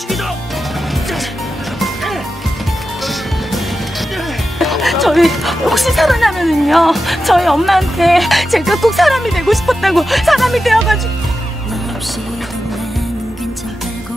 자식이다! 저희 혹시 살아나면은요 저희 엄마한테 제가 꼭 사람이 되고 싶었다고 사람이 되어가지고 너 없이도 나는 괜찮다고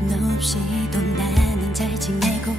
너 없이도 나는 잘 지내고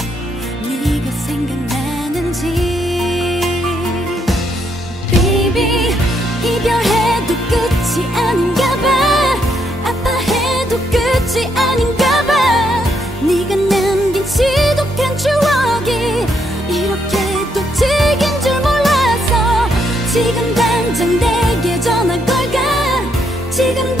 지금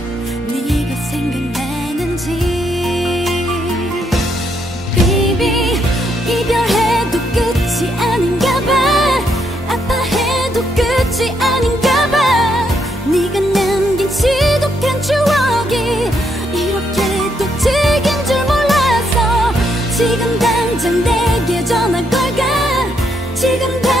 지금 당장 내게 전화 걸까? 지금 당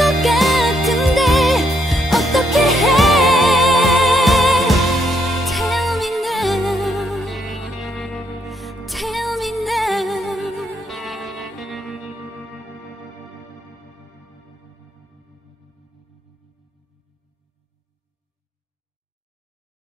tengo que